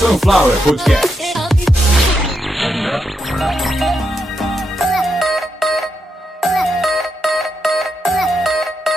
Sunflower Podcast.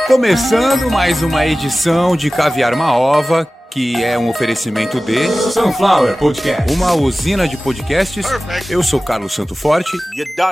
Começando mais uma edição de Caviar uma Ova, que é um oferecimento de Sunflower Podcast, uma usina de podcasts. Eu sou Carlos Santo Forte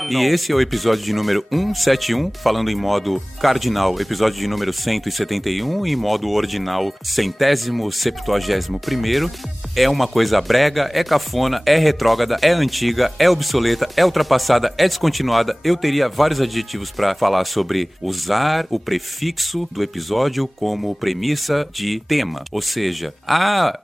e esse é o episódio de número 171, falando em modo cardinal, episódio de número 171 e em modo ordinal, centésimo, septuagésimo primeiro. É uma coisa brega, é cafona, é retrógrada, é antiga, é obsoleta, é ultrapassada, é descontinuada. Eu teria vários adjetivos para falar sobre usar o prefixo do episódio como premissa de tema, ou seja, ah,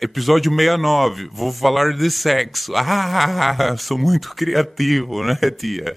episódio 69, vou falar de sexo. Ah, sou muito criativo, né, tia?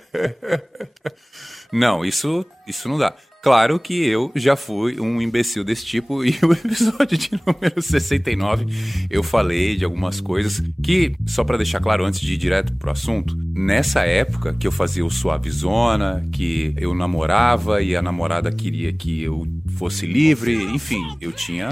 não, isso, isso não dá. Claro que eu já fui um imbecil desse tipo e o episódio de número 69 eu falei de algumas coisas que, só para deixar claro antes de ir direto pro assunto, nessa época que eu fazia o Suavizona, que eu namorava e a namorada queria que eu fosse livre, enfim, eu tinha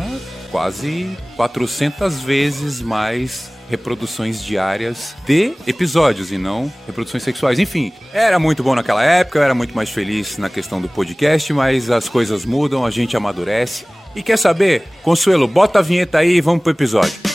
quase 400 vezes mais reproduções diárias de episódios e não reproduções sexuais. Enfim, era muito bom naquela época, eu era muito mais feliz na questão do podcast, mas as coisas mudam, a gente amadurece. E quer saber? Consuelo, bota a vinheta aí e vamos pro episódio.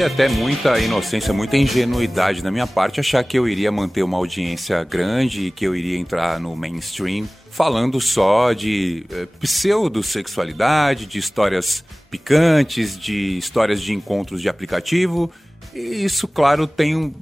Seria até muita inocência, muita ingenuidade da minha parte achar que eu iria manter uma audiência grande e que eu iria entrar no mainstream falando só de é, pseudo-sexualidade, de histórias picantes, de histórias de encontros de aplicativo. E isso, claro, tem.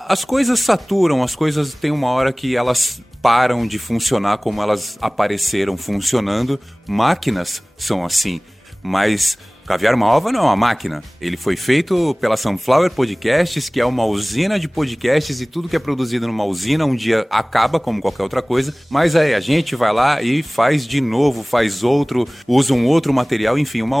As coisas saturam, as coisas têm uma hora que elas param de funcionar como elas apareceram funcionando. Máquinas são assim. Mas Caviar Malva não é uma máquina. Ele foi feito pela Sunflower Podcasts, que é uma usina de podcasts e tudo que é produzido numa usina um dia acaba, como qualquer outra coisa. Mas aí a gente vai lá e faz de novo, faz outro, usa um outro material. Enfim, uma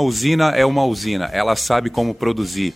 usina é uma usina. Ela sabe como produzir.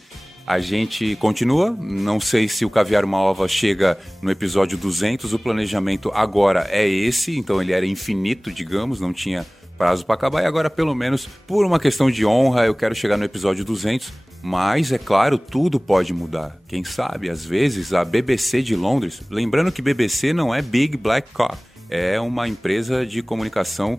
A gente continua, não sei se o Caviar Malva chega no episódio 200, o planejamento agora é esse, então ele era infinito, digamos, não tinha prazo para acabar e agora pelo menos por uma questão de honra eu quero chegar no episódio 200, mas é claro, tudo pode mudar. Quem sabe, às vezes a BBC de Londres, lembrando que BBC não é Big Black Cock, é uma empresa de comunicação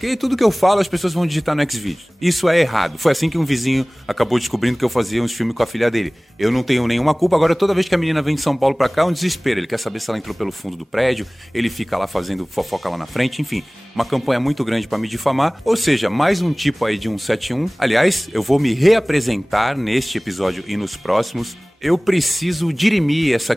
porque tudo que eu falo as pessoas vão digitar no Xvideos. Isso é errado. Foi assim que um vizinho acabou descobrindo que eu fazia uns filmes com a filha dele. Eu não tenho nenhuma culpa. Agora, toda vez que a menina vem de São Paulo pra cá, é um desespero. Ele quer saber se ela entrou pelo fundo do prédio, ele fica lá fazendo fofoca lá na frente, enfim. Uma campanha muito grande para me difamar. Ou seja, mais um tipo aí de 171. Aliás, eu vou me reapresentar neste episódio e nos próximos eu preciso dirimir essa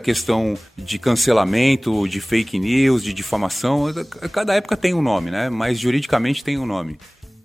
questão de cancelamento, de fake news, de difamação. Cada época tem um nome, né? Mas juridicamente tem um nome.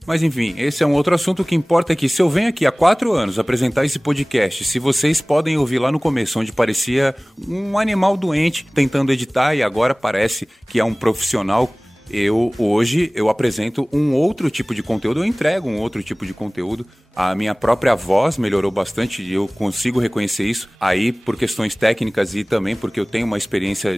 Mas enfim, esse é um outro assunto. O que importa é que se eu venho aqui há quatro anos apresentar esse podcast, se vocês podem ouvir lá no começo, onde parecia um animal doente tentando editar e agora parece que é um profissional eu hoje eu apresento um outro tipo de conteúdo, eu entrego um outro tipo de conteúdo. A minha própria voz melhorou bastante e eu consigo reconhecer isso aí por questões técnicas e também porque eu tenho uma experiência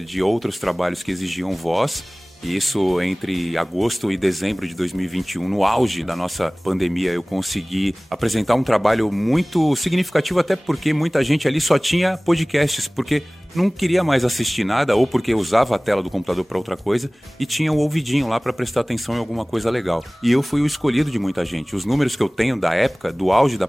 de outros trabalhos que exigiam voz. Isso entre agosto e dezembro de 2021, no auge da nossa pandemia, eu consegui apresentar um trabalho muito significativo, até porque muita gente ali só tinha podcasts, porque não queria mais assistir nada, ou porque usava a tela do computador para outra coisa, e tinha o ouvidinho lá para prestar atenção em alguma coisa legal. E eu fui o escolhido de muita gente. Os números que eu tenho da época, do auge da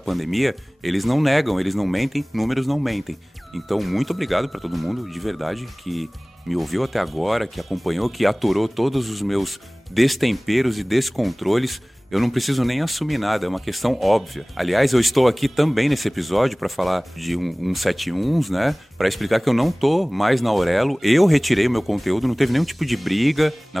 pandemia, eles não negam, eles não mentem, números não mentem. Então, muito obrigado para todo mundo, de verdade, que me ouviu até agora, que acompanhou, que aturou todos os meus destemperos e descontroles. Eu não preciso nem assumir nada, é uma questão óbvia. Aliás, eu estou aqui também nesse episódio para falar de um, um 71, né? Para explicar que eu não tô mais na Aurelo. Eu retirei o meu conteúdo, não teve nenhum tipo de briga. Na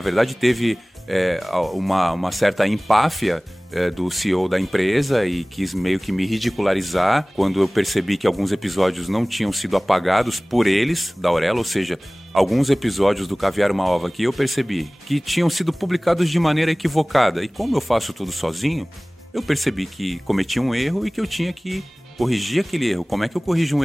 verdade, teve é, uma, uma certa empáfia é, do CEO da empresa e quis meio que me ridicularizar quando eu percebi que alguns episódios não tinham sido apagados por eles, da Aurelo, ou seja, alguns episódios do Caviar Uma Ova que eu percebi que tinham sido publicados de maneira equivocada. E como eu faço tudo sozinho, eu percebi que cometi um erro e que eu tinha que corrigir aquele erro. Como é que eu corrijo um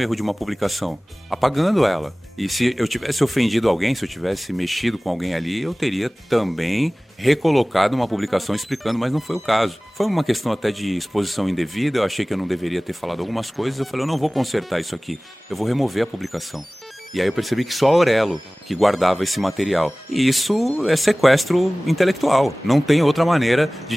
erro de uma publicação? Apagando ela. E se eu tivesse ofendido alguém, se eu tivesse mexido com alguém ali, eu teria também recolocado uma publicação explicando, mas não foi o caso. Foi uma questão até de exposição indevida, eu achei que eu não deveria ter falado algumas coisas, eu falei, eu não vou consertar isso aqui, eu vou remover a publicação. E aí eu percebi que só Aurelo que guardava esse material. E isso é sequestro intelectual. Não tem outra maneira de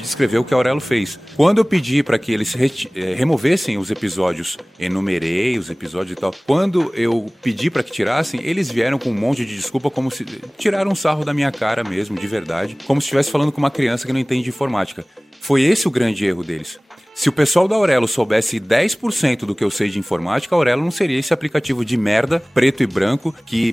descrever o que Aurelo fez. Quando eu pedi para que eles eh, removessem os episódios, enumerei os episódios e tal. Quando eu pedi para que tirassem, eles vieram com um monte de desculpa, como se tiraram um sarro da minha cara mesmo, de verdade, como se estivesse falando com uma criança que não entende de informática. Foi esse o grande erro deles. Se o pessoal da Aurelo soubesse 10% do que eu sei de informática, a Aurelo não seria esse aplicativo de merda, preto e branco, que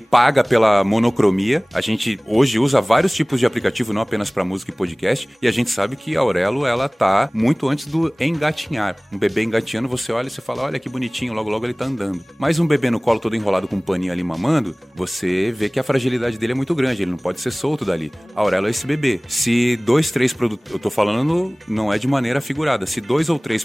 paga pela monocromia. A gente hoje usa vários tipos de aplicativo, não apenas para música e podcast, e a gente sabe que a Aurelo, ela tá muito antes do engatinhar. Um bebê engatinhando, você olha e você fala, olha que bonitinho, logo logo ele tá andando. Mas um bebê no colo todo enrolado com um paninho ali mamando, você vê que a fragilidade dele é muito grande, ele não pode ser solto dali. A Aurelo é esse bebê. Se dois, três produtos, eu tô falando não é de maneira figurada, se dois ou três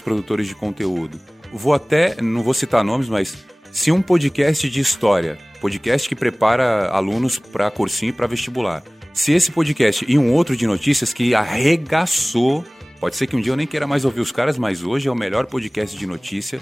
produtores de conteúdo. Vou até, não vou citar nomes, mas se um podcast de história, podcast que prepara alunos para cursinho e para vestibular, se esse podcast e um outro de notícias que arregaçou, pode ser que um dia eu nem queira mais ouvir os caras, mas hoje é o melhor podcast de notícia.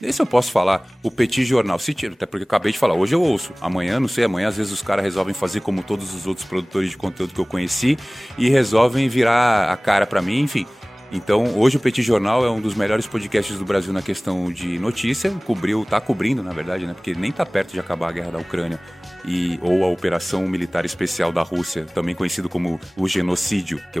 Esse eu posso falar, o Petit Jornal, se tira, até porque eu acabei de falar, hoje eu ouço, amanhã não sei, amanhã às vezes os caras resolvem fazer como todos os outros produtores de conteúdo que eu conheci e resolvem virar a cara para mim, enfim. Então, hoje o Petit Jornal é um dos melhores podcasts do Brasil na questão de notícia. Cobriu, tá cobrindo, na verdade, né? Porque nem tá perto de acabar a guerra da Ucrânia. E, ou a Operação Militar Especial da Rússia, também conhecido como o genocídio, que é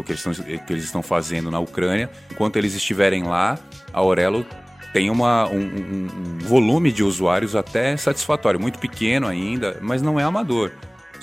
o que eles, estão, que eles estão fazendo na Ucrânia. Enquanto eles estiverem lá, a Aurelo tem uma, um, um, um volume de usuários até satisfatório, muito pequeno ainda, mas não é amador.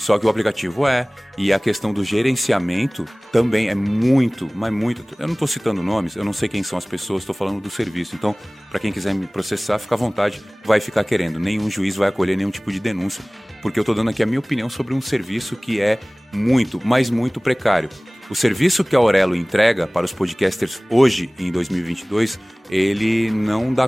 Só que o aplicativo é. E a questão do gerenciamento também é muito, mas muito. Eu não estou citando nomes, eu não sei quem são as pessoas, estou falando do serviço. Então, para quem quiser me processar, fica à vontade, vai ficar querendo. Nenhum juiz vai acolher nenhum tipo de denúncia, porque eu estou dando aqui a minha opinião sobre um serviço que é muito, mas muito precário. O serviço que a Aurelo entrega para os podcasters hoje, em 2022, ele não dá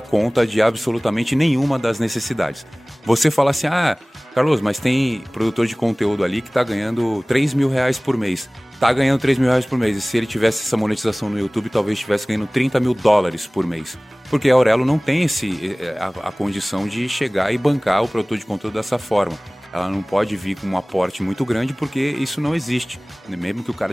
conta de absolutamente nenhuma das necessidades. Você fala assim, ah, Carlos, mas tem produtor de conteúdo ali que está ganhando 3 mil reais por mês. Tá ganhando 3 mil reais por mês. E se ele tivesse essa monetização no YouTube, talvez estivesse ganhando 30 mil dólares por mês. Porque a Aurelo não tem esse, eh, a, a condição de chegar e bancar o produtor de conteúdo dessa forma ela não pode vir com um aporte muito grande porque isso não existe. Mesmo que o cara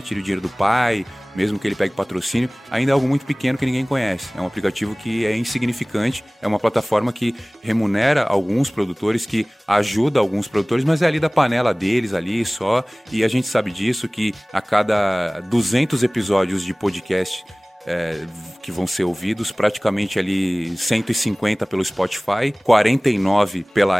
tire o dinheiro do pai, mesmo que ele pegue patrocínio, ainda é algo muito pequeno que ninguém conhece. É um aplicativo que é insignificante, é uma plataforma que remunera alguns produtores, que ajuda alguns produtores, mas é ali da panela deles ali só. E a gente sabe disso que a cada 200 episódios de podcast é, que vão ser ouvidos, praticamente ali 150 pelo Spotify, 49 pela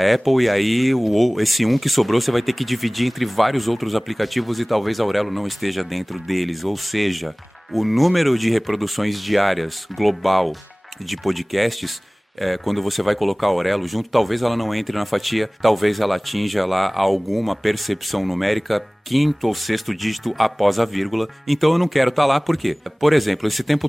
Apple, e aí o, esse um que sobrou você vai ter que dividir entre vários outros aplicativos e talvez Aurelo não esteja dentro deles. Ou seja, o número de reproduções diárias global de podcasts é, quando você vai colocar a Aurelo junto, talvez ela não entre na fatia, talvez ela atinja lá alguma percepção numérica quinto ou sexto dígito após a vírgula. Então eu não quero estar tá lá porque, por exemplo, esse tempo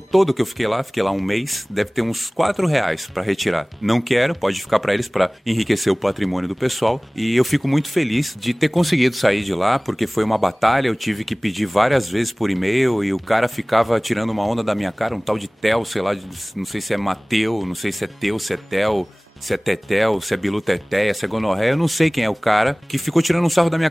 todo que eu fiquei lá, fiquei lá um mês, deve ter uns quatro reais para retirar. Não quero, pode ficar para eles para enriquecer o patrimônio do pessoal. E eu fico muito feliz de ter conseguido sair de lá porque foi uma batalha. Eu tive que pedir várias vezes por e-mail e o cara ficava tirando uma onda da minha cara, um tal de Tel, sei lá, não sei se é Mateu, não sei se é Teu, se é Tel se é Tetel, se é Bilu Teteia, se é Gonorreia, eu não sei quem é o cara que ficou tirando um sarro da minha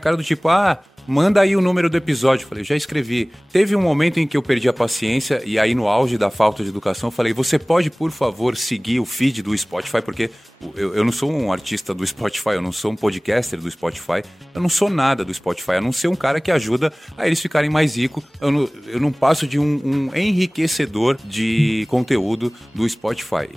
cara do tipo, ah, manda aí o número do episódio. falei, já escrevi. Teve um momento em que eu perdi a paciência e aí no auge da falta de educação, falei, você pode, por favor, seguir o feed do Spotify, porque eu, eu não sou um artista do Spotify, eu não sou um podcaster do Spotify, eu não sou nada do Spotify, a não ser um cara que ajuda a eles ficarem mais ricos. Eu não, eu não passo de um, um enriquecedor de conteúdo do Spotify.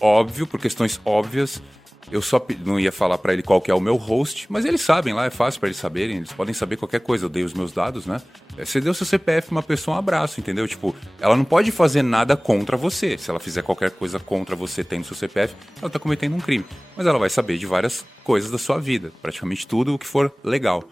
Óbvio, por questões óbvias, eu só não ia falar para ele qual que é o meu host, mas eles sabem lá, é fácil para eles saberem, eles podem saber qualquer coisa. Eu dei os meus dados, né? É, você deu seu CPF uma pessoa, um abraço, entendeu? Tipo, ela não pode fazer nada contra você. Se ela fizer qualquer coisa contra você tendo seu CPF, ela tá cometendo um crime. Mas ela vai saber de várias coisas da sua vida, praticamente tudo o que for legal.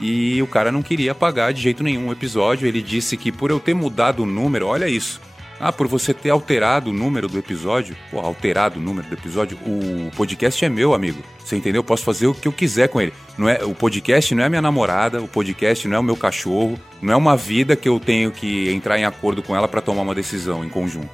E o cara não queria pagar de jeito nenhum o episódio. Ele disse que por eu ter mudado o número, olha isso. Ah, por você ter alterado o número do episódio. Pô, alterado o número do episódio. O podcast é meu, amigo. Você entendeu? Eu posso fazer o que eu quiser com ele. Não é, o podcast não é minha namorada, o podcast não é o meu cachorro, não é uma vida que eu tenho que entrar em acordo com ela para tomar uma decisão em conjunto.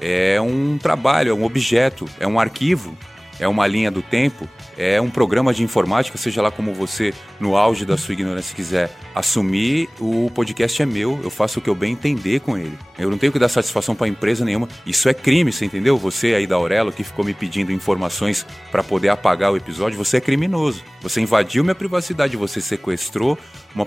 É um trabalho, é um objeto, é um arquivo, é uma linha do tempo é um programa de informática, seja lá como você, no auge da sua ignorância, quiser assumir, o podcast é meu, eu faço o que eu bem entender com ele. Eu não tenho que dar satisfação para empresa nenhuma. Isso é crime, você entendeu? Você aí da Aurelo que ficou me pedindo informações para poder apagar o episódio, você é criminoso. Você invadiu minha privacidade, você sequestrou uma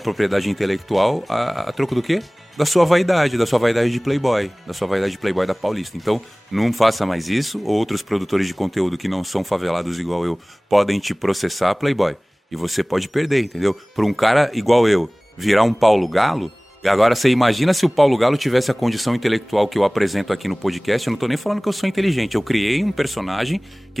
propriedade intelectual a, a troco do quê? Da sua vaidade, da sua vaidade de playboy, da sua vaidade de playboy da Paulista. Então, não faça mais isso. Outros produtores de conteúdo que não são favelados igual eu podem te processar, playboy. E você pode perder, entendeu? Por um cara igual eu virar um Paulo Galo, Agora, você imagina se o Paulo Galo tivesse a condição intelectual que eu apresento aqui no podcast. Eu não estou nem falando que eu sou inteligente. Eu criei um personagem que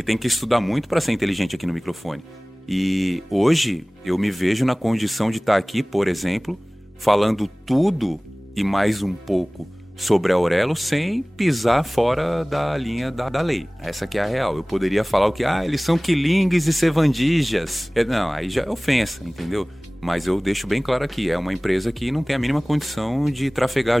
tem que estudar muito para ser inteligente aqui no microfone. E hoje eu me vejo na condição de estar tá aqui, por exemplo, falando tudo e mais um pouco sobre a Aurelo sem pisar fora da linha da, da lei. Essa que é a real. Eu poderia falar o que, ah, eles são quilingues e sevandijas. É, não, aí já é ofensa, entendeu? Mas eu deixo bem claro aqui, é uma empresa que não tem a mínima condição de trafegar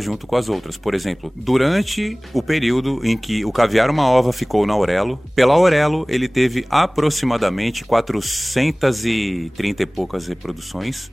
junto com as outras. Por exemplo, durante o período em que o Caviar Uma Ova ficou na Aurelo, pela Aurelo ele teve aproximadamente 430 e poucas reproduções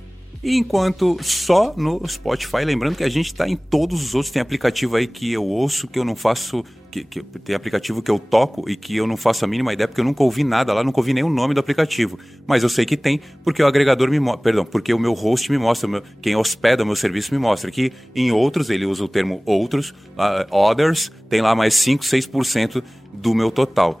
enquanto só no Spotify, lembrando que a gente está em todos os outros, tem aplicativo aí que eu ouço, que eu não faço. Que, que, tem aplicativo que eu toco e que eu não faço a mínima ideia, porque eu nunca ouvi nada lá, nunca ouvi nem o nome do aplicativo. Mas eu sei que tem, porque o agregador me mostra. Perdão, porque o meu host me mostra, meu, quem hospeda o meu serviço me mostra. Que em outros, ele usa o termo outros, uh, others, tem lá mais 5, 6% do meu total.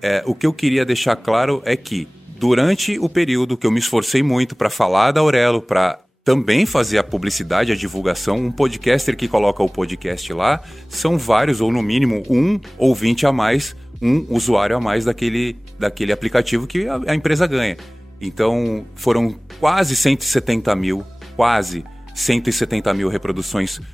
É, o que eu queria deixar claro é que durante o período que eu me esforcei muito para falar da Aurelo, para também fazer a publicidade, a divulgação, um podcaster que coloca o podcast lá, são vários, ou no mínimo um ouvinte a mais, um usuário a mais daquele, daquele aplicativo que a, a empresa ganha. Então foram quase 170 mil, quase 170 mil reproduções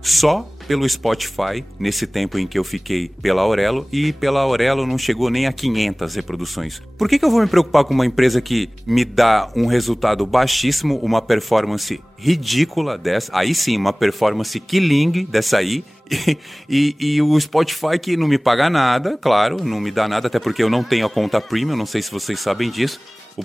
só pelo Spotify, nesse tempo em que eu fiquei pela Aurelo, e pela Aurelo não chegou nem a 500 reproduções. Por que, que eu vou me preocupar com uma empresa que me dá um resultado baixíssimo, uma performance ridícula dessa, aí sim, uma performance killing dessa aí, e, e, e, o Spotify que não me paga nada, claro, não me dá nada, até porque eu não tenho a conta premium, não sei se vocês sabem disso o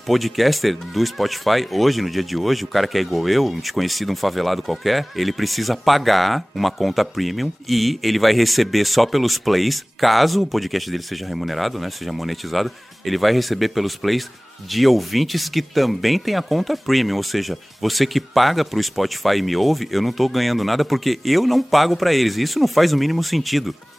podcaster do Spotify, hoje, no dia de hoje, o cara que é igual eu, um desconhecido, um favelado qualquer, ele precisa pagar uma conta premium e ele vai receber só pelos plays, caso o podcast dele seja remunerado, né, seja monetizado, ele vai receber pelos plays de ouvintes que também tem a conta premium, ou seja, você que paga para o Spotify e me ouve, eu não estou ganhando nada porque eu não pago para eles. Isso não faz o mínimo sentido.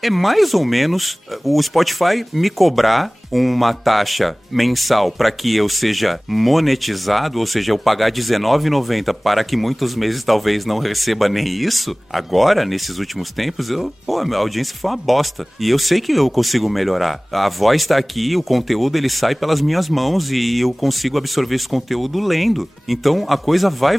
É mais ou menos o Spotify me cobrar uma taxa mensal para que eu seja monetizado, ou seja, eu pagar R$19,90 para que muitos meses talvez não receba nem isso, agora, nesses últimos tempos, eu, pô, minha audiência foi uma bosta. E eu sei que eu consigo melhorar. A voz está aqui, o conteúdo ele sai pelas minhas mãos e eu consigo absorver esse conteúdo lendo. Então a coisa vai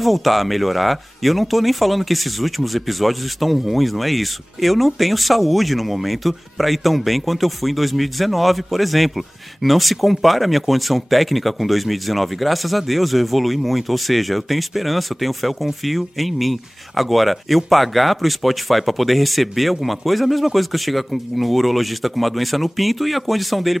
voltar a melhorar. E eu não tô nem falando que esses últimos episódios estão ruins, não é isso. Eu não tenho saúde no momento para ir tão bem quanto eu fui em 2019, por exemplo exemplo, não se compara a minha condição técnica com 2019. Graças a Deus eu evolui muito, ou seja, eu tenho esperança, eu tenho fé, eu confio em mim. Agora, eu pagar para o Spotify para poder receber alguma coisa, é a mesma coisa que eu chegar com, no urologista com uma doença no pinto e a condição dele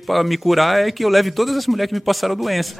para me curar é que eu leve todas as mulheres que me passaram a doença.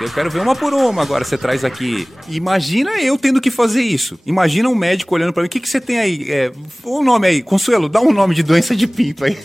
Eu quero ver uma por uma. Agora você traz aqui. Imagina eu tendo que fazer isso. Imagina um médico olhando para mim. O que, que você tem aí? É, o nome aí, Consuelo, dá um nome de doença de pinto aí.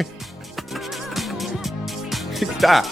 Tá.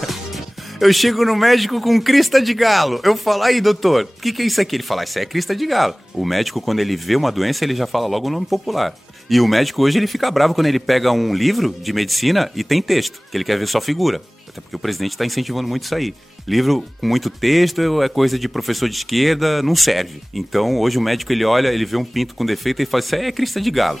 Eu chego no médico com crista de galo. Eu falo, aí, doutor, o que, que é isso aqui? Ele fala, isso é crista de galo. O médico, quando ele vê uma doença, ele já fala logo o nome popular. E o médico hoje ele fica bravo quando ele pega um livro de medicina e tem texto, que ele quer ver só figura. Até porque o presidente está incentivando muito isso aí. Livro com muito texto é coisa de professor de esquerda, não serve. Então hoje o médico ele olha, ele vê um pinto com defeito e fala: Isso aí é crista de galo.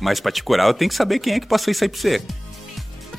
Mas para te curar, eu tenho que saber quem é que passou isso aí pra você.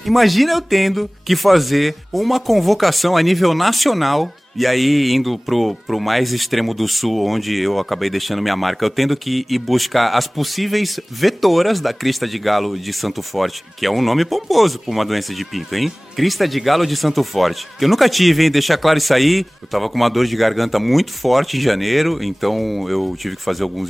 Imagina eu tendo que fazer uma convocação a nível nacional E aí, indo pro, pro mais extremo do sul, onde eu acabei deixando minha marca, eu tendo que ir buscar as possíveis vetoras da crista de galo de Santo Forte, que é um nome pomposo pra uma doença de pinto, hein? Crista de galo de Santo Forte. Que eu nunca tive, hein? Deixar claro isso aí. Eu tava com uma dor de garganta muito forte em janeiro, então eu tive que fazer alguns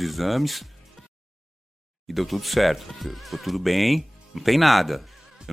exames. E deu tudo certo. Ficou tudo bem, não tem nada.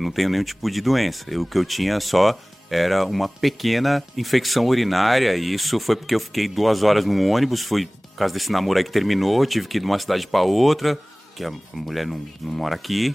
Eu não tenho nenhum tipo de doença. Eu, o que eu tinha só era uma pequena infecção urinária. E isso foi porque eu fiquei duas horas no ônibus. Foi por causa desse namoro aí que terminou. Tive que ir de uma cidade para outra. Que a mulher não, não mora aqui.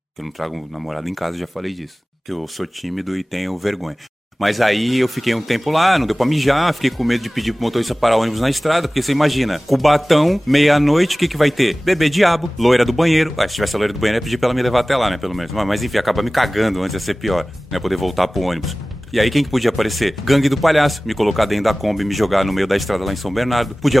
Que eu não trago namorado em casa, já falei disso. Que eu sou tímido e tenho vergonha. Mas aí eu fiquei um tempo lá, não deu pra mijar, fiquei com medo de pedir pro motorista parar ônibus na estrada, porque você imagina, Cubatão, meia-noite, o que que vai ter? Bebê diabo, loira do banheiro. Ah, se tivesse a loira do banheiro, ia pedir pra ela me levar até lá, né, pelo menos. Mas, mas enfim, acaba me cagando antes de ser pior, né, poder voltar pro ônibus. E aí quem que podia aparecer? Gangue do Palhaço, me colocar dentro da Kombi me jogar no meio da estrada lá em São Bernardo. Podia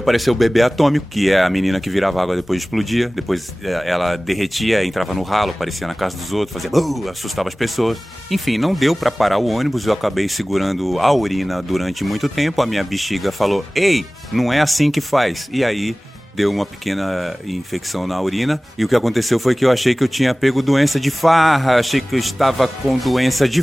aparecer o Bebê Atômico, que é a menina que virava água depois explodia. Depois é, ela derretia, entrava no ralo, aparecia na casa dos outros, fazia uh, assustava as pessoas. Enfim, não deu para parar o ônibus, eu acabei segurando a urina durante muito tempo. A minha bexiga falou: "Ei, não é assim que faz". E aí deu uma pequena infecção na urina. E o que aconteceu foi que eu achei que eu tinha pego doença de farra, achei que eu estava com doença de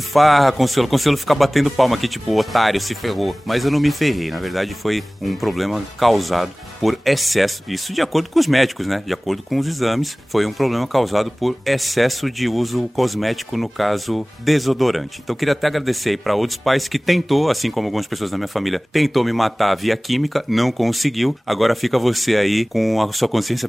farra, Conselho. Conselho ficar batendo palma aqui, tipo, otário, se ferrou. Mas eu não me ferrei. Na verdade, foi um problema causado por excesso. Isso de acordo com os médicos, né? De acordo com os exames, foi um problema causado por excesso de uso cosmético, no caso, desodorante. Então, queria até agradecer aí para outros pais que tentou, assim como algumas pessoas da minha família, tentou me matar via química, não conseguiu. Agora fica você aí com a sua consciência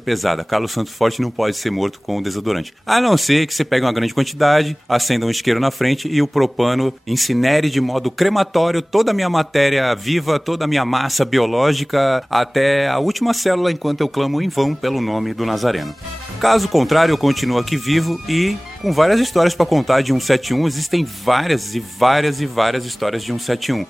pesada. Carlos Santo Forte não pode ser morto com desodorante. A não ser que você pegue uma grande quantidade, acenda um isqueiro na frente e o propano incinere de modo crematório toda a minha matéria viva, toda a minha massa biológica, até a última célula enquanto eu clamo em vão pelo nome do Nazareno. Caso contrário, eu continuo aqui vivo e com várias histórias para contar de 171. Existem várias e várias e várias histórias de 171.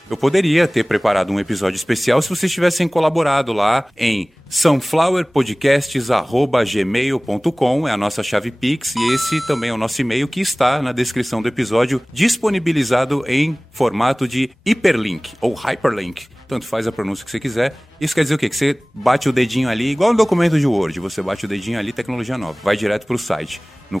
Eu poderia ter preparado um episódio especial se vocês tivessem colaborado lá em sunflowerpodcasts@gmail.com é a nossa chave Pix e esse também é o nosso e-mail que está na descrição do episódio, disponibilizado em formato de hiperlink ou hyperlink tanto faz a pronúncia que você quiser. Isso quer dizer o quê? Que você bate o dedinho ali, igual no documento de Word, você bate o dedinho ali, tecnologia nova, vai direto para o site. No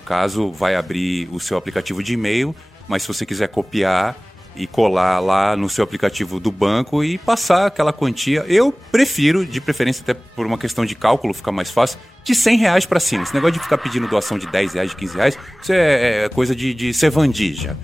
caso, vai abrir o seu aplicativo de e-mail, mas se você quiser copiar e colar lá no seu aplicativo do banco e passar aquela quantia, eu prefiro, de preferência até por uma questão de cálculo, ficar mais fácil, de 100 reais para cima. Esse negócio de ficar pedindo doação de 10 reais, de 15 reais, isso é, é coisa de, de ser vandija.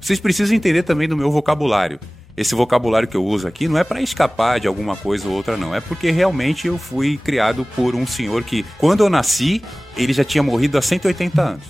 Vocês precisam entender também do meu vocabulário esse vocabulário que eu uso aqui não é para escapar de alguma coisa ou outra, não. É porque realmente eu fui criado por um senhor que, quando eu nasci, ele já tinha morrido há 180 anos.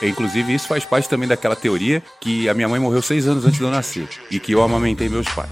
E, inclusive, isso faz parte também daquela teoria que a minha mãe morreu seis anos antes de eu nascer e que eu amamentei meus pais.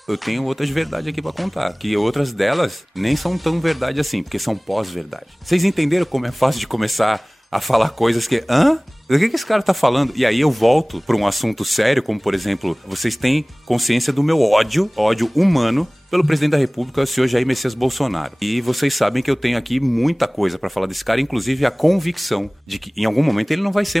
Eu tenho outras verdades aqui para contar, que outras delas nem são tão verdade assim, porque são pós-verdade. Vocês entenderam como é fácil de começar a falar coisas que. Hã? Do que, que esse cara tá falando? E aí eu volto para um assunto sério, como por exemplo, vocês têm consciência do meu ódio, ódio humano, pelo presidente da República, o senhor Jair Messias Bolsonaro. E vocês sabem que eu tenho aqui muita coisa para falar desse cara, inclusive a convicção de que em algum momento ele não vai ser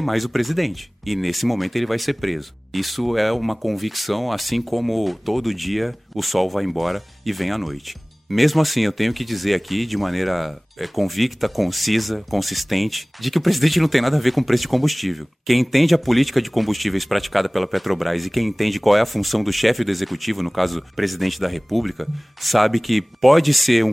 mais o presidente. E nesse momento ele vai ser preso. Isso é uma convicção, assim como todo dia o sol vai embora e vem a noite. Mesmo assim, eu tenho que dizer aqui, de maneira é, convicta, concisa, consistente, de que o presidente não tem nada a ver com o preço de combustível. Quem entende a política de combustíveis praticada pela Petrobras e quem entende qual é a função do chefe do executivo, no caso, presidente da República, sabe que pode ser um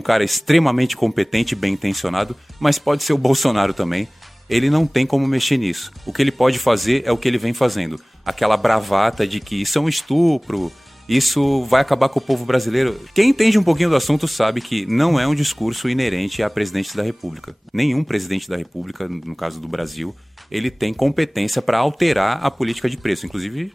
cara extremamente competente e bem intencionado, mas pode ser o Bolsonaro também. Ele não tem como mexer nisso. O que ele pode fazer é o que ele vem fazendo. Aquela bravata de que isso é um estupro, isso vai acabar com o povo brasileiro. Quem entende um pouquinho do assunto sabe que não é um discurso inerente a presidente da República. Nenhum presidente da República, no caso do Brasil, ele tem competência para alterar a política de preço. Inclusive,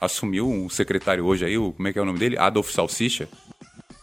assumiu um secretário hoje aí, como é que é o nome dele? Adolf Salsicha.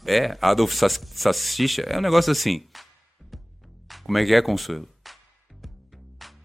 É, Adolf Salsicha. É um negócio assim. Como é que é, Consuelo?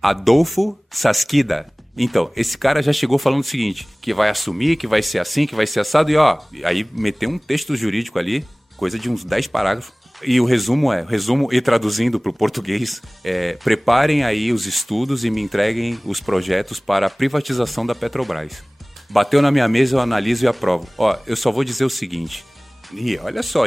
Adolfo Sasquida. Então, esse cara já chegou falando o seguinte: que vai assumir, que vai ser assim, que vai ser assado, e ó, aí meteu um texto jurídico ali, coisa de uns 10 parágrafos. E o resumo é, resumo e traduzindo para o português, é, preparem aí os estudos e me entreguem os projetos para a privatização da Petrobras. Bateu na minha mesa, eu analiso e aprovo. Ó, eu só vou dizer o seguinte. E olha só,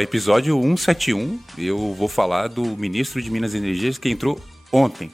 episódio 171, eu vou falar do ministro de Minas e Energias que entrou ontem.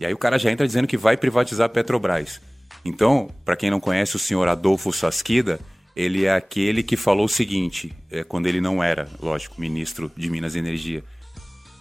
E aí o cara já entra dizendo que vai privatizar a Petrobras. Então, para quem não conhece o senhor Adolfo Sasquida, ele é aquele que falou o seguinte, é, quando ele não era, lógico, ministro de Minas e Energia.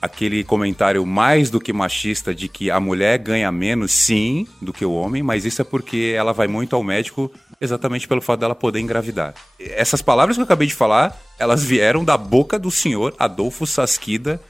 Aquele comentário mais do que machista de que a mulher ganha menos, sim, do que o homem, mas isso é porque ela vai muito ao médico exatamente pelo fato dela poder engravidar. Essas palavras que eu acabei de falar, elas vieram da boca do senhor Adolfo Sasquida,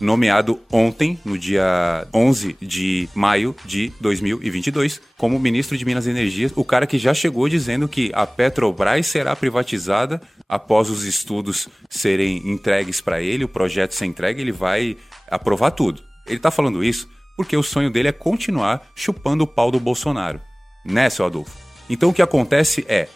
nomeado ontem, no dia 11 de maio de 2022, como ministro de Minas e Energia, o cara que já chegou dizendo que a Petrobras será privatizada após os estudos serem entregues para ele, o projeto ser entregue, ele vai aprovar tudo. Ele está falando isso porque o sonho dele é continuar chupando o pau do Bolsonaro. Né, seu Adolfo? Então o que acontece é,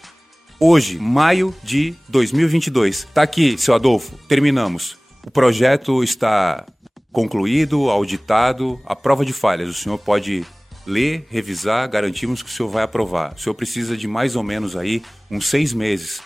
hoje, maio de 2022, tá aqui, seu Adolfo, terminamos. O projeto está concluído, auditado, a prova de falhas. O senhor pode ler, revisar, garantimos que o senhor vai aprovar. O senhor precisa de mais ou menos aí uns seis meses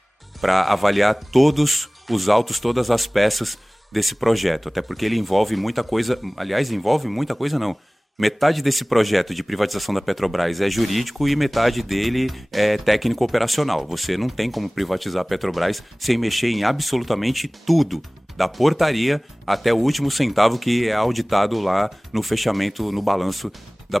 para avaliar todos os autos, todas as peças desse projeto, até porque ele envolve muita coisa, aliás, envolve muita coisa não. Metade desse projeto de privatização da Petrobras é jurídico e metade dele é técnico operacional. Você não tem como privatizar a Petrobras sem mexer em absolutamente tudo da portaria até o último centavo que é auditado lá no fechamento, no balanço da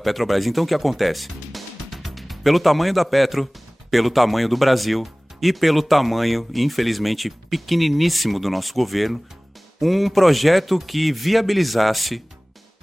Petrobras. Então o que acontece? Pelo tamanho da Petro, pelo tamanho do Brasil e pelo tamanho, infelizmente, pequeniníssimo do nosso governo, um projeto que viabilizasse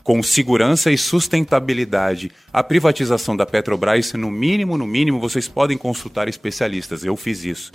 com segurança e sustentabilidade a privatização da Petrobras, no mínimo, no mínimo, vocês podem consultar especialistas. Eu fiz isso.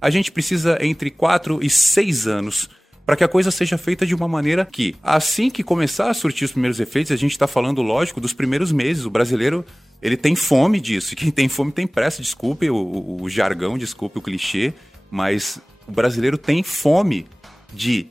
A gente precisa entre 4 e 6 anos para que a coisa seja feita de uma maneira que, assim que começar a surtir os primeiros efeitos, a gente está falando, lógico, dos primeiros meses. O brasileiro ele tem fome disso. E quem tem fome tem pressa. Desculpe o, o, o jargão, desculpe o clichê, mas o brasileiro tem fome de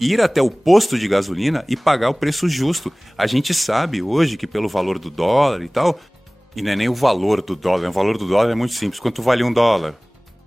ir até o posto de gasolina e pagar o preço justo. A gente sabe hoje que pelo valor do dólar e tal, e não é nem o valor do dólar, o valor do dólar é muito simples. Quanto vale um dólar?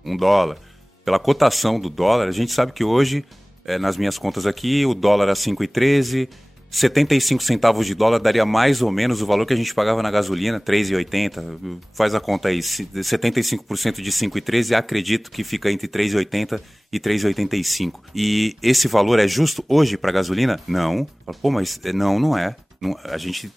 Um dólar. Pela cotação do dólar, a gente sabe que hoje é, nas minhas contas aqui, o dólar a 5,13, 75 centavos de dólar daria mais ou menos o valor que a gente pagava na gasolina, 3,80. Faz a conta aí, 75% de 5,13, acredito que fica entre 3,80 e 3,85. E esse valor é justo hoje para gasolina? Não. Pô, mas não, não é a gente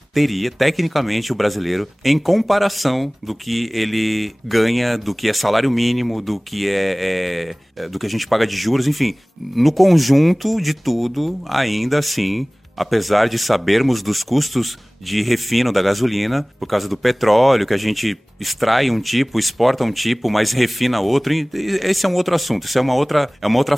teria, tecnicamente, o brasileiro, em comparação do que ele ganha, do que é salário mínimo, do que é, é, é do que a gente paga de juros, enfim, no conjunto de tudo, ainda assim, apesar de sabermos dos custos de refino da gasolina, por causa do petróleo, que a gente extrai um tipo, exporta um tipo, mas refina outro. esse é um outro assunto, isso é uma outra, é uma outra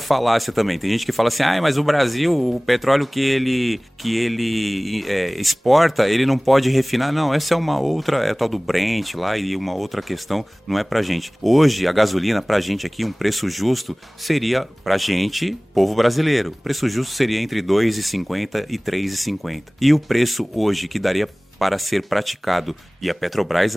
falácia também. Tem gente que fala assim, ah, mas o Brasil, o petróleo que ele, que ele é, exporta, ele não pode refinar. Não, essa é uma outra, é tal do Brent lá e uma outra questão, não é pra gente. Hoje, a gasolina, pra gente aqui, um preço justo seria, pra gente, povo brasileiro, o preço justo seria entre 2,50 e 3,50. E o preço hoje que daria para ser praticado e a Petrobras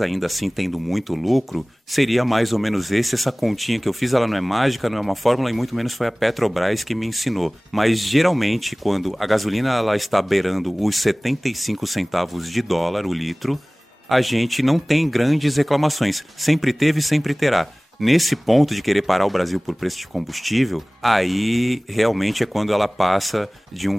ainda assim tendo muito lucro, seria mais ou menos esse. Essa continha que eu fiz, ela não é mágica, não é uma fórmula e muito menos foi a Petrobras que me ensinou. Mas geralmente, quando a gasolina ela está beirando os 75 centavos de dólar o litro, a gente não tem grandes reclamações. Sempre teve sempre terá nesse ponto de querer parar o Brasil por preço de combustível, aí realmente é quando ela passa de um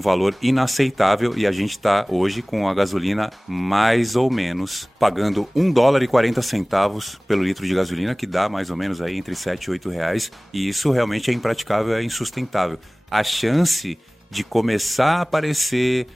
valor inaceitável e a gente está hoje com a gasolina mais ou menos pagando 1 dólar e 40 centavos pelo litro de gasolina, que dá mais ou menos aí entre 7 e 8 reais, e isso realmente é impraticável, é insustentável. A chance de começar a aparecer.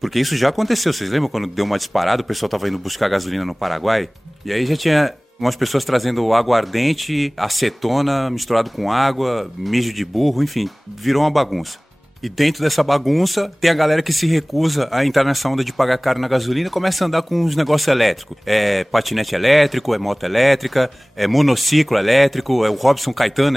Porque isso já aconteceu. Vocês lembram quando deu uma disparada, o pessoal estava indo buscar gasolina no Paraguai? E aí já tinha umas pessoas trazendo aguardente, acetona misturado com água, mijo de burro, enfim, virou uma bagunça. E dentro dessa bagunça, tem a galera que se recusa a entrar nessa onda de pagar caro na gasolina começa a andar com uns negócios elétricos. É patinete elétrico, é moto elétrica, é monociclo elétrico, é o Robson Caetano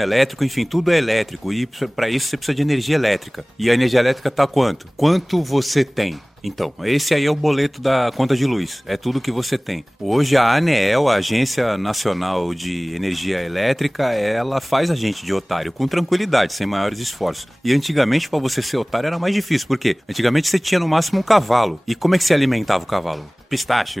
elétrico, enfim, tudo é elétrico. E para isso você precisa de energia elétrica. E a energia elétrica tá quanto? Quanto você tem? Então, esse aí é o boleto da conta de luz. É tudo que você tem. Hoje a ANEEL, a Agência Nacional de Energia Elétrica, ela faz a gente de otário com tranquilidade, sem maiores esforços. E antigamente para você ser otário era mais difícil, porque antigamente você tinha no máximo um cavalo. E como é que se alimentava o cavalo? Pistache,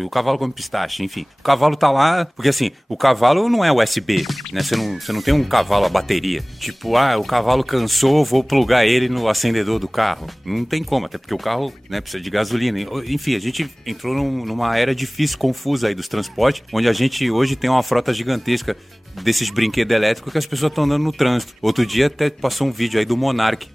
o cavalo come pistache, enfim. O cavalo tá lá, porque assim, o cavalo não é USB, né? Você não, você não tem um cavalo a bateria. Tipo, ah, o cavalo cansou, vou plugar ele no acendedor do carro. Não tem como, até porque o carro né, precisa de gasolina. Enfim, a gente entrou num, numa era difícil, confusa aí dos transportes, onde a gente hoje tem uma frota gigantesca desses brinquedos elétricos que as pessoas estão andando no trânsito. Outro dia até passou um vídeo aí do Monark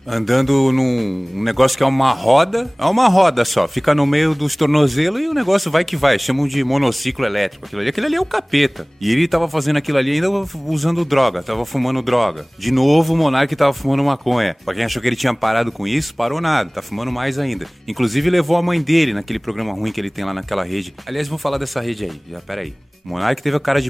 andando num um negócio que é uma roda, é uma roda só, fica no meio dos tornozelos e o negócio vai que vai, chamam de monociclo elétrico. Aquilo ali, aquilo ali é o capeta. E ele tava fazendo aquilo ali ainda usando droga, tava fumando droga. De novo o Monark tava fumando maconha. Pra quem achou que ele tinha parado com isso, parou nada, tá fumando mais ainda. Inclusive levou a mãe dele naquele programa ruim que ele tem lá naquela rede. Aliás, vou falar dessa rede aí, já pera aí. O Monark teve a cara de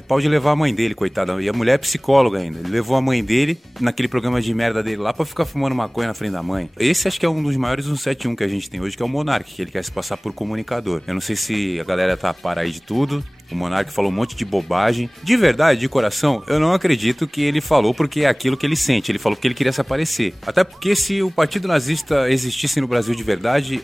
pau de levar a mãe dele, coitada. E a mulher é psicóloga ainda. Ele levou a mãe dele naquele programa de merda dele lá pra ficar fumando maconha na frente da mãe. Esse acho que é um dos maiores 171 que a gente tem hoje, que é o Monark, que ele quer se passar por comunicador. Eu não sei se a galera tá para aí de tudo, o Monark falou um monte de bobagem. De verdade, de coração, eu não acredito que ele falou porque é aquilo que ele sente. Ele falou porque ele queria se aparecer. Até porque se o Partido Nazista existisse no Brasil de verdade,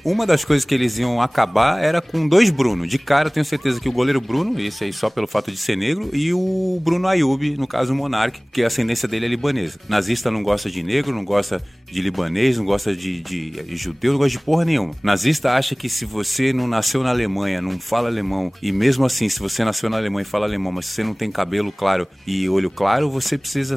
uma das coisas que eles iam acabar era com dois Bruno. De cara, eu tenho certeza que o goleiro Bruno, esse aí só pelo fato de ser negro, e o Bruno Ayub, no caso o Monark, que a ascendência dele é libanesa. Nazista não gosta de negro, não gosta de libanês, não gosta de, de, de judeu, não gosta de porra nenhuma. Nazista acha que se você não nasceu na Alemanha, não fala alemão, e mesmo assim, se você nasceu na Alemanha e fala alemão, mas você não tem cabelo claro e olho claro, você precisa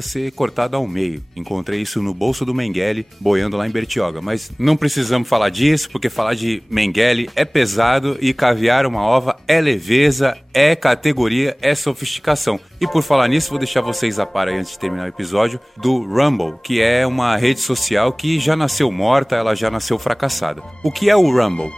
ser cortado ao meio. Encontrei isso no bolso do Mengele, boiando lá em Bertioga. Mas não precisamos falar disso, porque falar de Mengele é pesado e caviar uma ova é leveza, é categoria, é sofisticação. E por falar nisso, vou deixar vocês a par aí antes de terminar o episódio do Rumble, que é uma rede social que já nasceu morta, ela já nasceu fracassada. O que é o Rumble?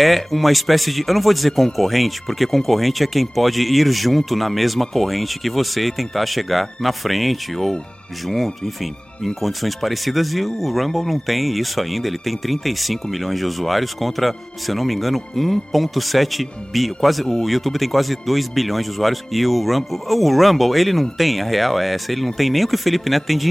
é uma espécie de. Eu não vou dizer concorrente, porque concorrente é quem pode ir junto na mesma corrente que você e tentar chegar na frente ou junto, enfim, em condições parecidas. E o Rumble não tem isso ainda. Ele tem 35 milhões de usuários contra, se eu não me engano, 1,7 bi. Quase, o YouTube tem quase 2 bilhões de usuários. E o Rumble, o Rumble, ele não tem, a real é essa, ele não tem nem o que o Felipe Neto tem de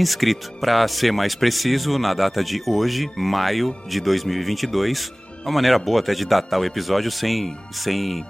inscrito. Para ser mais preciso, na data de hoje, maio de 2022 uma maneira boa até de datar o episódio sem, sem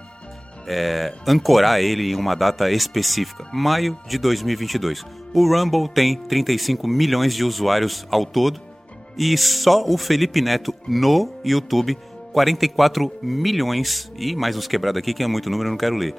é, ancorar ele em uma data específica. Maio de 2022. O Rumble tem 35 milhões de usuários ao todo e só o Felipe Neto no YouTube 44 milhões e mais uns quebrados aqui que é muito número, eu não quero ler.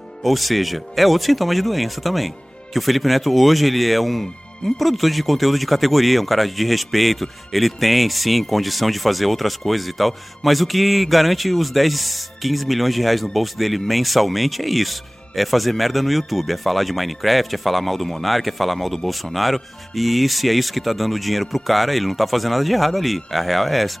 Ou seja, é outro sintoma de doença também. Que o Felipe Neto hoje ele é um um produtor de conteúdo de categoria, um cara de respeito. Ele tem, sim, condição de fazer outras coisas e tal. Mas o que garante os 10, 15 milhões de reais no bolso dele mensalmente é isso é fazer merda no YouTube, é falar de Minecraft, é falar mal do Monark, é falar mal do Bolsonaro. E se é isso que tá dando dinheiro pro cara, ele não tá fazendo nada de errado ali. A real é essa.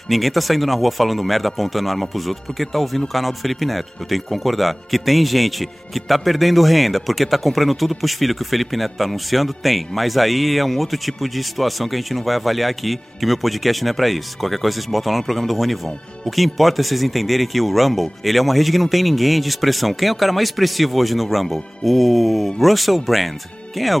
Ninguém tá saindo na rua falando merda, apontando arma pros outros porque tá ouvindo o canal do Felipe Neto. Eu tenho que concordar. Que tem gente que tá perdendo renda porque tá comprando tudo pros filhos que o Felipe Neto tá anunciando, tem. Mas aí é um outro tipo de situação que a gente não vai avaliar aqui, que meu podcast não é para isso. Qualquer coisa vocês botam lá no programa do Rony Von. O que importa é vocês entenderem que o Rumble, ele é uma rede que não tem ninguém de expressão. Quem é o cara mais expressivo hoje no Rumble? O Russell Brand. Quem é o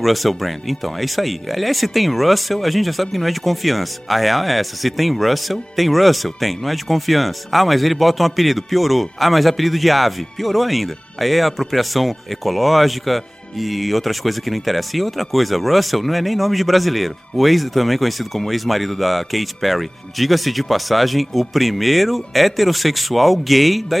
Russell Brand? Então, é isso aí. Aliás, se tem Russell, a gente já sabe que não é de confiança. A real é essa. Se tem Russell, tem Russell, tem, não é de confiança. Ah, mas ele bota um apelido, piorou. Ah, mas apelido de ave, piorou ainda. Aí é apropriação ecológica, e outras coisas que não interessam. E outra coisa, Russell não é nem nome de brasileiro. O ex, também conhecido como ex-marido da Kate Perry. Diga-se de passagem, o primeiro heterossexual gay da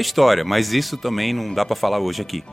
história, mas isso também não dá para falar hoje aqui.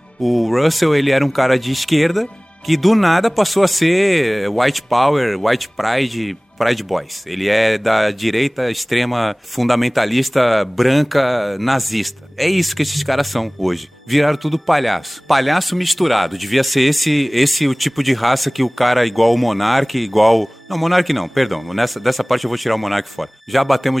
O Russell, ele era um cara de esquerda que do nada passou a ser white power, white pride, Pride Boys. Ele é da direita extrema fundamentalista branca nazista. É isso que esses caras são hoje. Viraram tudo palhaço. Palhaço misturado. Devia ser esse esse o tipo de raça que o cara igual o Monark, igual não, Monark não, perdão. Nessa, dessa parte eu vou tirar o Monark fora. Já batemos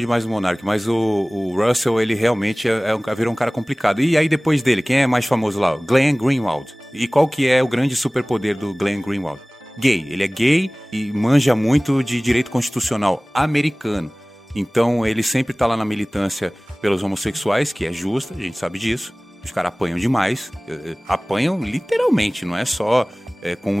demais o Monark, mas o, o Russell, ele realmente é, é um, virou um cara complicado. E aí depois dele, quem é mais famoso lá? Glenn Greenwald. E qual que é o grande superpoder do Glenn Greenwald? Gay. Ele é gay e manja muito de direito constitucional americano. Então ele sempre tá lá na militância pelos homossexuais, que é justa, a gente sabe disso. Os caras apanham demais, eh, eh, apanham literalmente, não é só é, com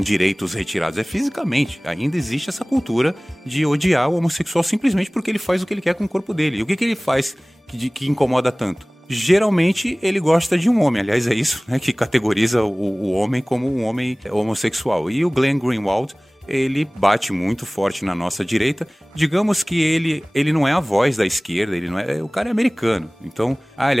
direitos retirados, é fisicamente. Ainda existe essa cultura de odiar o homossexual simplesmente porque ele faz o que ele quer com o corpo dele. E o que, que ele faz que, que incomoda tanto? Geralmente ele gosta de um homem, aliás, é isso né, que categoriza o, o homem como um homem homossexual. E o Glenn Greenwald ele bate muito forte na nossa direita. Digamos que ele, ele não é a voz da esquerda, ele não é. O cara é americano. Então, ah, ele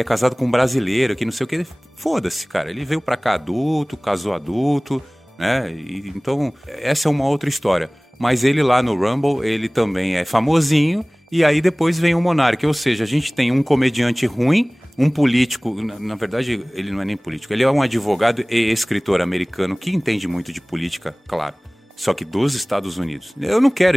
é casado com um brasileiro que não sei o que. Foda-se, cara. Ele veio pra cá adulto, casou adulto, né? E, então, essa é uma outra história. Mas ele lá no Rumble, ele também é famosinho. E aí depois vem o Monark. Ou seja, a gente tem um comediante ruim um político, na, verdade ele não é nem político, ele é um advogado e escritor americano que entende muito de política, claro só que dos Estados Unidos. Eu não quero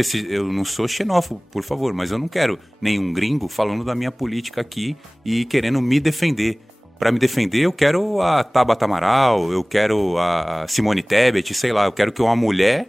esse, eu não sou xenófobo, por favor, mas eu não quero nenhum gringo falando da minha política aqui e querendo me defender. Para me defender, eu quero a Tabata Amaral, eu quero a Simone Tebet, sei lá, eu quero que uma mulher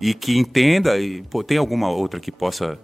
e que entenda, e pô, tem alguma outra que possa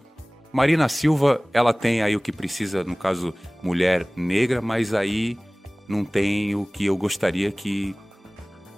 Marina Silva, ela tem aí o que precisa, no caso, mulher negra, mas aí não tem o que eu gostaria que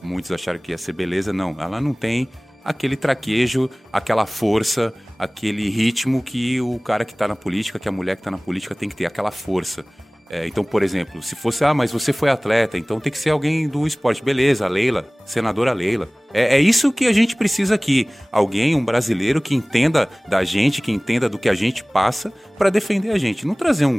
muitos acharam que ia ser beleza, não. Ela não tem aquele traquejo, aquela força, aquele ritmo que o cara que está na política, que a mulher que está na política tem que ter, aquela força. É, então, por exemplo, se fosse, ah, mas você foi atleta, então tem que ser alguém do esporte. Beleza, Leila, senadora Leila. É, é isso que a gente precisa aqui. Alguém, um brasileiro que entenda da gente, que entenda do que a gente passa para defender a gente. Não trazer um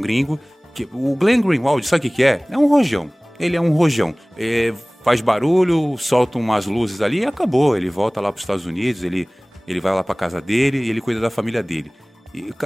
gringo. Que, o Glenn Greenwald, sabe o que, que é? É um rojão. Ele é um rojão. É, faz barulho, solta umas luzes ali e acabou. Ele volta lá para os Estados Unidos, ele, ele vai lá para casa dele e ele cuida da família dele.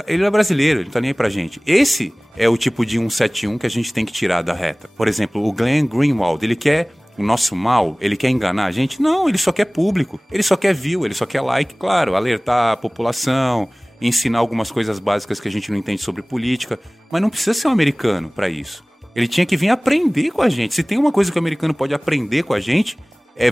Ele é brasileiro, ele não tá nem aí pra gente. Esse é o tipo de 171 que a gente tem que tirar da reta. Por exemplo, o Glenn Greenwald, ele quer o nosso mal, ele quer enganar a gente? Não, ele só quer público, ele só quer view, ele só quer like, claro, alertar a população, ensinar algumas coisas básicas que a gente não entende sobre política, mas não precisa ser um americano para isso. Ele tinha que vir aprender com a gente. Se tem uma coisa que o americano pode aprender com a gente, é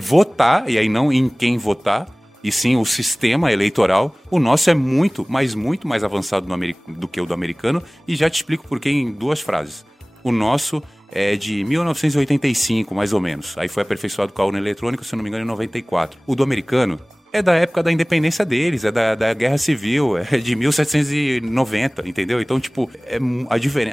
votar, e aí não em quem votar, e sim o sistema eleitoral. O nosso é muito, mas muito mais avançado do que o do americano, e já te explico por que em duas frases. O nosso é de 1985, mais ou menos. Aí foi aperfeiçoado com a urna eletrônica, se não me engano, em 94. O do americano é da época da independência deles, é da, da Guerra Civil, é de 1790, entendeu? Então, tipo, é a, diferen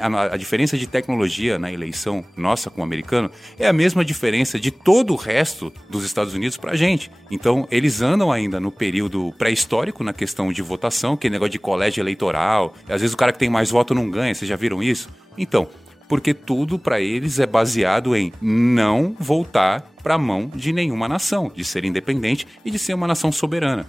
a, a, diferença de tecnologia na eleição nossa com o americano é a mesma diferença de todo o resto dos Estados Unidos pra gente. Então, eles andam ainda no período pré-histórico na questão de votação, que é negócio de colégio eleitoral. Às vezes o cara que tem mais voto não ganha, vocês já viram isso? Então, porque tudo para eles é baseado em não voltar para a mão de nenhuma nação, de ser independente e de ser uma nação soberana.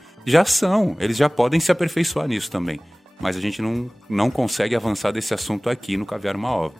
Já são, eles já podem se aperfeiçoar nisso também. Mas a gente não, não consegue avançar desse assunto aqui no Caviar Uma Ova.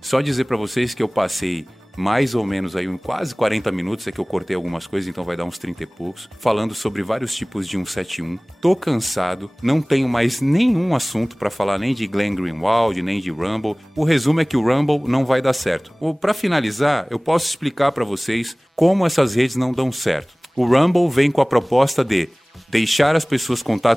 Só dizer para vocês que eu passei mais ou menos aí quase 40 minutos, é que eu cortei algumas coisas, então vai dar uns 30 e poucos, falando sobre vários tipos de 171. Tô cansado, não tenho mais nenhum assunto para falar nem de Glenn Greenwald, nem de Rumble. O resumo é que o Rumble não vai dar certo. Para finalizar, eu posso explicar para vocês como essas redes não dão certo. O Rumble vem com a proposta de deixar as pessoas contar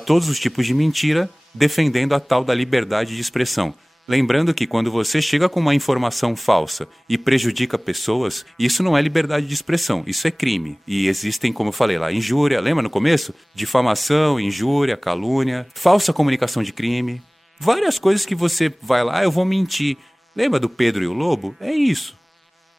todos os tipos de mentira, defendendo a tal da liberdade de expressão. Lembrando que quando você chega com uma informação falsa e prejudica pessoas, isso não é liberdade de expressão, isso é crime. E existem, como eu falei lá, injúria, lembra no começo? Difamação, injúria, calúnia, falsa comunicação de crime. Várias coisas que você vai lá, ah, eu vou mentir. Lembra do Pedro e o Lobo? É isso.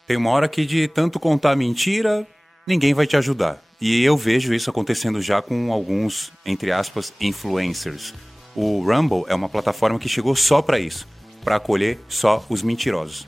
Tem uma hora que de tanto contar mentira, ninguém vai te ajudar. E eu vejo isso acontecendo já com alguns, entre aspas, influencers. O Rumble é uma plataforma que chegou só para isso para acolher só os mentirosos.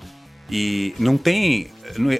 E não tem.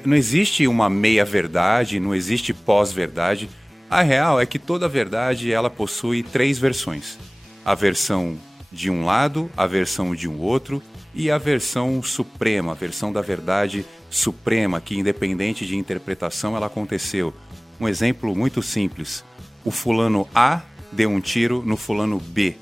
Não existe uma meia-verdade, não existe pós-verdade. A real é que toda verdade ela possui três versões: a versão de um lado, a versão de um outro e a versão suprema, a versão da verdade suprema, que independente de interpretação ela aconteceu. Um exemplo muito simples: o fulano A deu um tiro no fulano B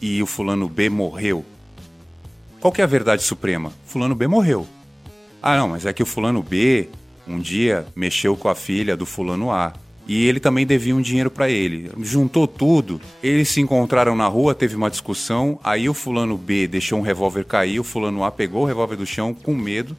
e o fulano B morreu. Qual que é a verdade suprema? Fulano B morreu. Ah, não, mas é que o fulano B um dia mexeu com a filha do fulano A. e ele também devia um dinheiro para ele. Juntou tudo, eles se encontraram na rua, teve uma discussão, aí o fulano B deixou um revólver cair, o fulano A pegou o revólver do chão com medo,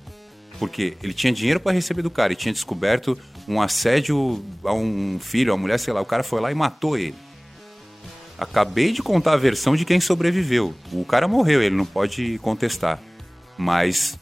porque ele tinha dinheiro para receber do cara e tinha descoberto um assédio a um filho, a mulher, sei lá, o cara foi lá e matou ele. Acabei de contar a versão de quem sobreviveu. O cara morreu, ele não pode contestar. Mas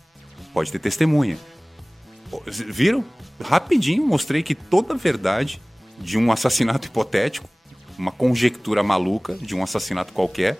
pode ter testemunha. Viram? Rapidinho mostrei que toda a verdade de um assassinato hipotético, uma conjectura maluca de um assassinato qualquer,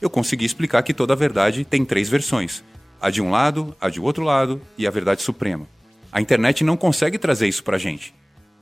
eu consegui explicar que toda a verdade tem três versões: a de um lado, a de outro lado e a verdade suprema. A internet não consegue trazer isso pra gente.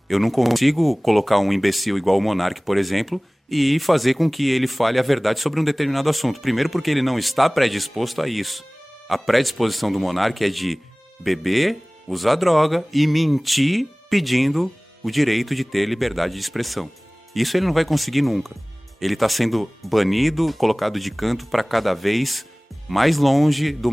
Eu não consigo colocar um imbecil igual o Monark, por exemplo, e fazer com que ele fale a verdade sobre um determinado assunto. Primeiro, porque ele não está predisposto a isso. A predisposição do monarca é de beber, usar droga e mentir pedindo o direito de ter liberdade de expressão. Isso ele não vai conseguir nunca. Ele está sendo banido, colocado de canto para cada vez mais longe do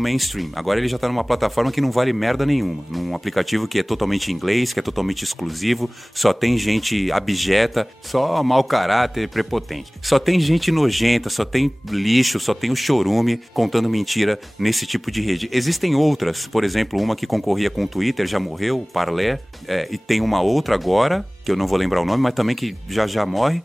mainstream. Agora ele já está numa plataforma que não vale merda nenhuma. Num aplicativo que é totalmente inglês, que é totalmente exclusivo, só tem gente abjeta, só mau caráter, prepotente. Só tem gente nojenta, só tem lixo, só tem o chorume contando mentira nesse tipo de rede. Existem outras, por exemplo, uma que concorria com o Twitter, já morreu, o Parlé, é, e tem uma outra agora, que eu não vou lembrar o nome, mas também que já já morre,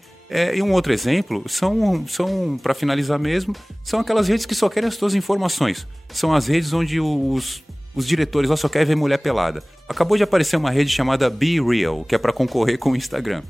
é, e um outro exemplo são, são para finalizar mesmo, são aquelas redes que só querem as suas informações. São as redes onde os, os diretores lá só querem ver mulher pelada. Acabou de aparecer uma rede chamada Be Real, que é para concorrer com o Instagram.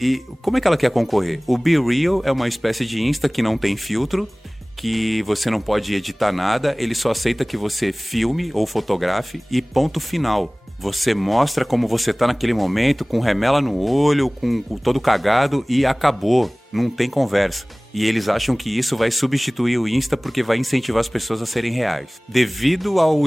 E como é que ela quer concorrer? O Be Real é uma espécie de Insta que não tem filtro, que você não pode editar nada, ele só aceita que você filme ou fotografe e ponto final. Você mostra como você tá naquele momento, com remela no olho, com, com todo cagado e acabou. Não tem conversa. E eles acham que isso vai substituir o Insta porque vai incentivar as pessoas a serem reais. Devido ao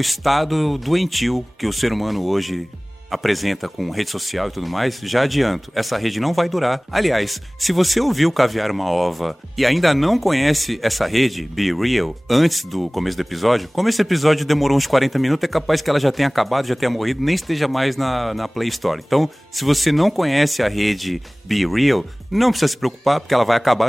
estado doentio que o ser humano hoje apresenta com rede social e tudo mais, já adianto, essa rede não vai durar. Aliás, se você ouviu Caviar uma Ova e ainda não conhece essa rede, Be Real, antes do começo do episódio, como esse episódio demorou uns 40 minutos, é capaz que ela já tenha acabado, já tenha morrido, nem esteja mais na, na Play Store. Então, se você não conhece a rede Be Real, não precisa se preocupar, porque ela vai acabar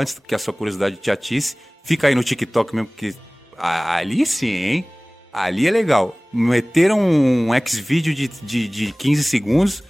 antes que a sua curiosidade te atisse. Fica aí no TikTok mesmo, porque ali sim, hein? Ali é legal. Meteram um X-Vídeo de, de, de 15 segundos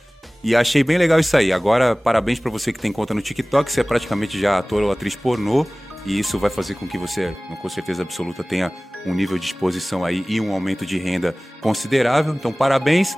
e achei bem legal isso aí. Agora, parabéns para você que tem conta no TikTok. Você é praticamente já ator ou atriz pornô. E isso vai fazer com que você, com certeza absoluta, tenha um nível de exposição aí e um aumento de renda considerável. Então, parabéns.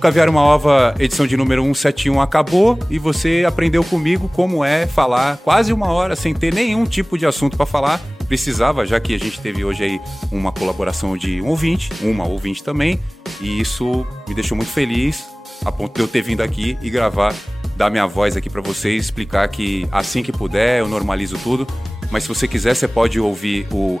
Caviar uma Ova, edição de número 171 acabou e você aprendeu comigo como é falar quase uma hora sem ter nenhum tipo de assunto para falar precisava, já que a gente teve hoje aí uma colaboração de um ouvinte, uma ouvinte também, e isso me deixou muito feliz, a ponto de eu ter vindo aqui e gravar, dar minha voz aqui para vocês, explicar que assim que puder eu normalizo tudo. Mas se você quiser, você pode ouvir o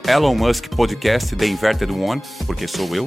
Elon Musk Podcast The Inverted One, porque sou eu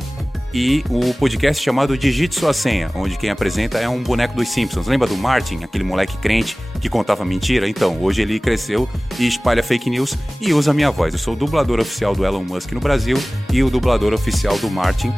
e o podcast chamado Digite Sua Senha, onde quem apresenta é um boneco dos Simpsons. Lembra do Martin, aquele moleque crente que contava mentira? Então, hoje ele cresceu e espalha fake news e usa a minha voz. Eu sou o dublador oficial do Elon Musk no Brasil e o dublador oficial do Martin.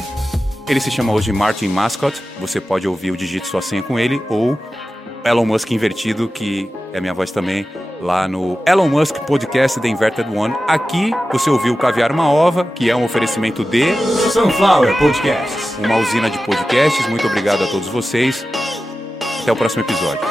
Ele se chama hoje Martin Mascot. Você pode ouvir o Digite Sua Senha com ele ou Elon Musk invertido, que é minha voz também, lá no Elon Musk Podcast The Inverted One. Aqui você ouviu Caviar uma Ova, que é um oferecimento de Sunflower Podcasts, uma usina de podcasts. Muito obrigado a todos vocês. Até o próximo episódio.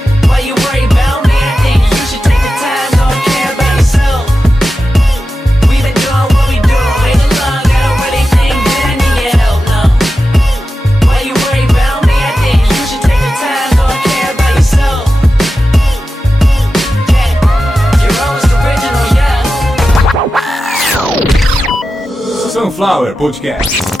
Sunflower Podcast.